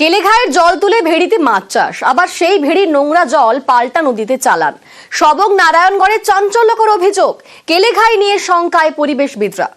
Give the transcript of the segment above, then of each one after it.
কেলেঘায়ের জল তুলে ভেড়িতে মাছ চাষ। আবার সেই ভেড়ির নোংরা জল পাল্টা নদীতে চালান। সবক নারায়ণগড়ের চাঞ্চল্যকর অভিযোগ। কেলেঘাই নিয়ে শঙ্কায় পরিবেশবিদরা।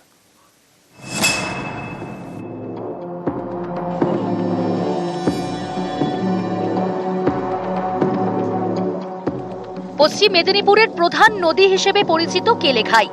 পশ্চিম মেদিনীপুরের প্রধান নদী হিসেবে পরিচিত কেলেঘাই।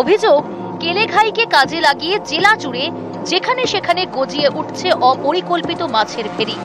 অভিযোগ, কেলেঘাইকে কাজে লাগিয়ে জেলা জুড়ে যেখানে সেখানে গজিয়ে উঠছে অপরিকল্পিত মাছের ফেরি।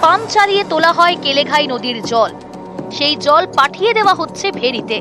পাম্প চালিয়ে তোলা হয় কেলেঘাই নদীর জল। সেই জল পাঠিয়ে দেওয়া হচ্ছে ভেরিতে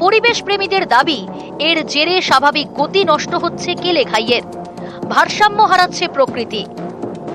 পরিবেশ প্রেমীদের দাবি, এর জেরে স্বাভাবিক গতি নষ্ট হচ্ছে কেলেঘাইয়ের। ভারসাম্য হারাচ্ছে প্রকৃতি।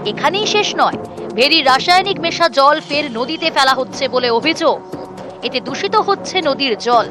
এখানেই শেষ নয়। ভেরির রাসায়নিক মেশা জল ফের নদীতে ফেলা হচ্ছে বলে অভিযোগ। এতে দূষিত হচ্ছে নদীর জল।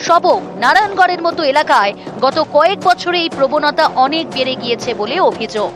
সবক নারায়ণগড়ের মতো এলাকায় গত কয়েক বছরে এই প্রবণতা অনেক বেড়ে গিয়েছে বলে অভিযোগ।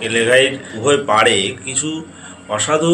এলাকায় উভয় পাড়ে কিছু অসাধু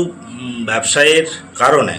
ব্যবসায়ের কারণে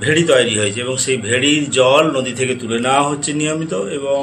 ভেড়ি তৈরি হয়েছে এবং সেই ভেড়ির জল নদী থেকে তুলে নেওয়া হচ্ছে নিয়মিত এবং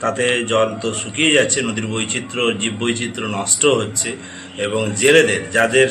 তাতে জল তো শুকিয়ে যাচ্ছে, নদীর বৈচিত্র্য, জীব বৈচিত্র্য নষ্ট হচ্ছে এবং জেলেদের, যাদের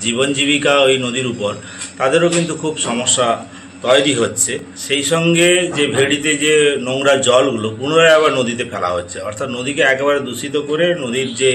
জীবন জীবিকা ওই নদীর উপর, তাদেরও কিন্তু খুব সমস্যা তৈরি হচ্ছে সেই সঙ্গে যে ভেড়িতে যে নোংরা জলগুলো পুনরায় আবার নদীতে ফেলা হচ্ছে অর্থাৎ নদীকে একেবারে দূষিত করে নদীর যে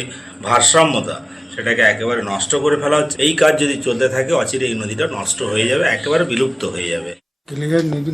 ভারসাম্যতা সেটাকে একেবারে নষ্ট করে ফেলা হচ্ছে। এই কাজ যদি চলতে থাকে অচিরে এই নদীটা নষ্ট হয়ে যাবে একেবারে বিলুপ্ত হয়ে যাবে।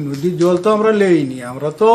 নদীর জল তো আমরা লেইনি আমরা তো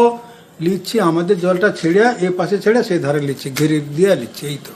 লিচ্ছি আমাদের জলটা ছেড়ে এ পাশে ছেড়ে সেই ধারে লিচ্ছি ঘিরে দিয়ে লিচ্ছি এই তো।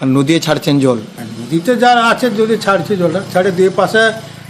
আর নদীতে ছাড়ছেন জল? নদীতে যা আছে যদি ছাড়ছে জলটা ছাড়ে দিয়ে পাশে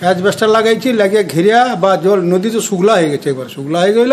অ্যাজবেস্টার লাগাইছি লাগিয়ে ঘিরিয়া বা জল নদী তো শুকলা হয়ে গেছে এবার। শুকলা হয়ে গেল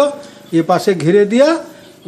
এ পাশে ঘিরে দিয়া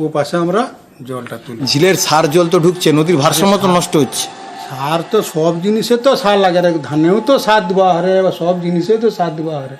ও পাশে আমরা জলটা তুলি। ঝিলের সার জল তো ঢুকছে নদীর ভারসাম্য তো নষ্ট হচ্ছে। সার তো সব জিনিসে তো সার লাগে রে ধানেও তো সার দেওয়া হারে বা সব জিনিসে তো সার দেওয়া হারে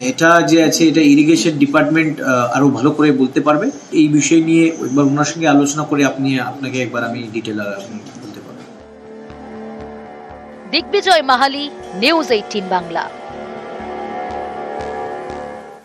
এটা যে আছে এটা ইরিগেশন ডিপার্টমেন্ট আরও ভালো করে বলতে পারবে। এই বিষয় নিয়ে একবার ওনার সঙ্গে আলোচনা করে আপনি আপনাকে একবার আমি detail Digbijay Mahali news eighteen Bangla.